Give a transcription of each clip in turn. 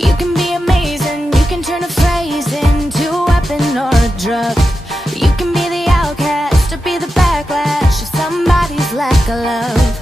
You can be amazing, you can turn a phrase into a weapon or a drug. You can be the outcast or be the backlash of somebody's lack of love.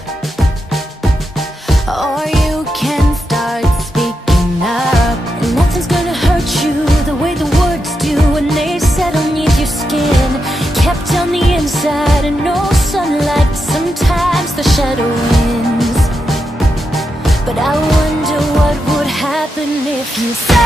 happen if you say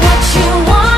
what you want.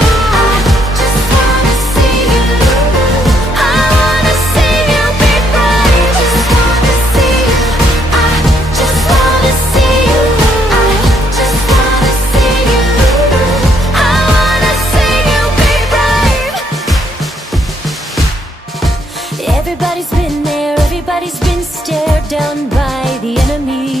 Everybody's been there, everybody's been stared down by the enemy.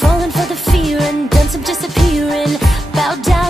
Falling for the fear and done some disappearing. Bow down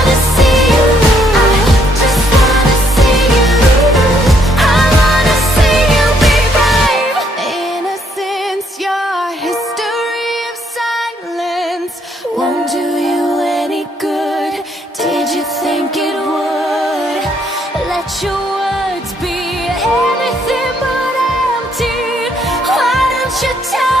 your words be anything but empty? Why don't you tell?